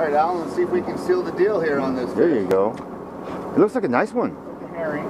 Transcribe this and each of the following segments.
All right, Alan, let's see if we can seal the deal here on this. There you go. It looks like a nice one. Herring.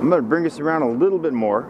I'm going to bring this around a little bit more.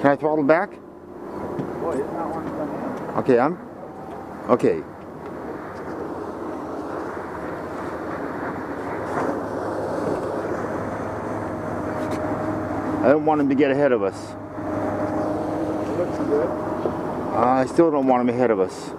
Can I throttle back? Boy, not one. Okay, I'm. Okay. I don't want him to get ahead of us. Looks good. I still don't want him ahead of us.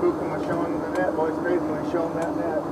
With showing the net. Boy's crazy when that net.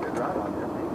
Good rod on there, thanks.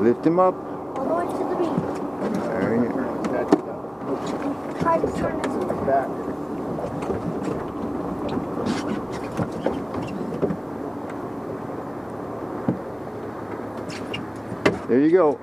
Lift him up. All the way to the. There you turn his head down. Try to turn His back. There you go.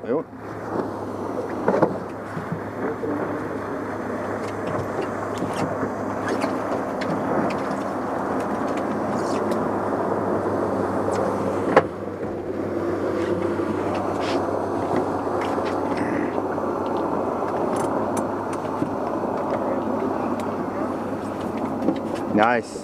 Nice.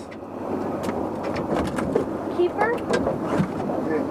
keeper. Okay.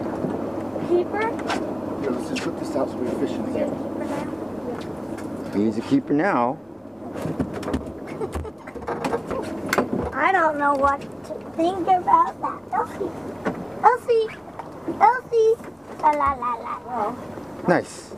Keeper. Here, let's just put this out so we're fishing Is it a again. keeper now? He's a keeper now. I don't know what to think about that. Elsie. Elsie. Elsie. La la la la. Nice.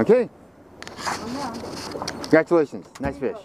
Okay. Oh, Congratulations. Nice fish.